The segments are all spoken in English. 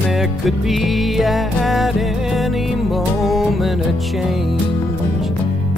there could be at any moment a change,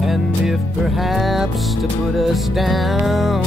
and if perhaps to put us down.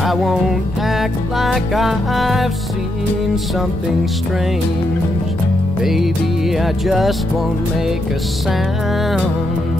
I won't act like I've seen something strange. Baby, I just won't make a sound.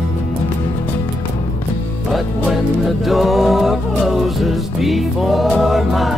But when the door closes before my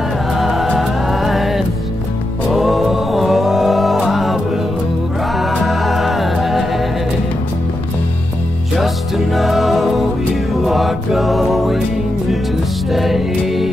Just to know you are going to stay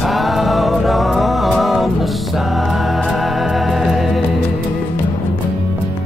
out on the side.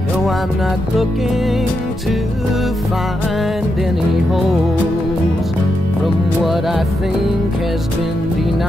No, I'm not looking to find any holes from what I think has been denied.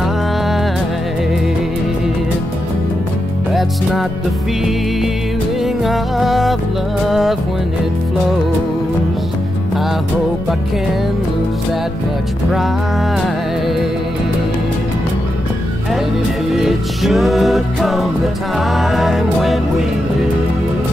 That's not the feeling of love when it flows. I hope I can lose that much pride. And if it should come the time when we lose,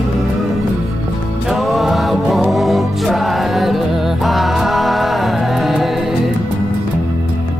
no, I won't try to hide.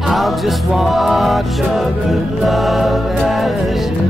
I'll just watch a good love as it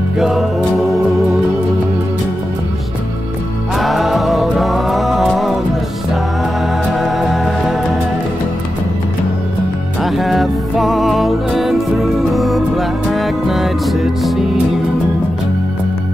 I have fallen through black nights, it seems,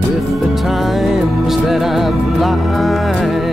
with the times that I've lied.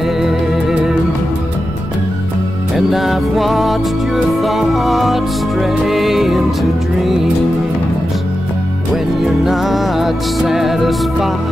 And I've watched your thoughts stray into dreams when you're not satisfied.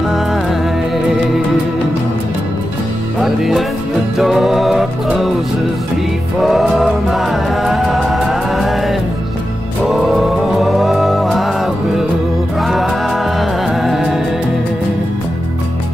But if the door closes before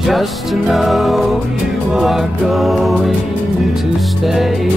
just to know you are going to stay.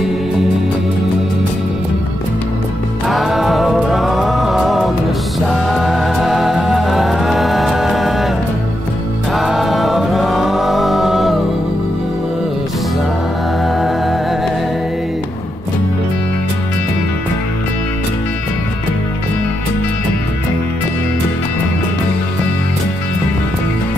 I'll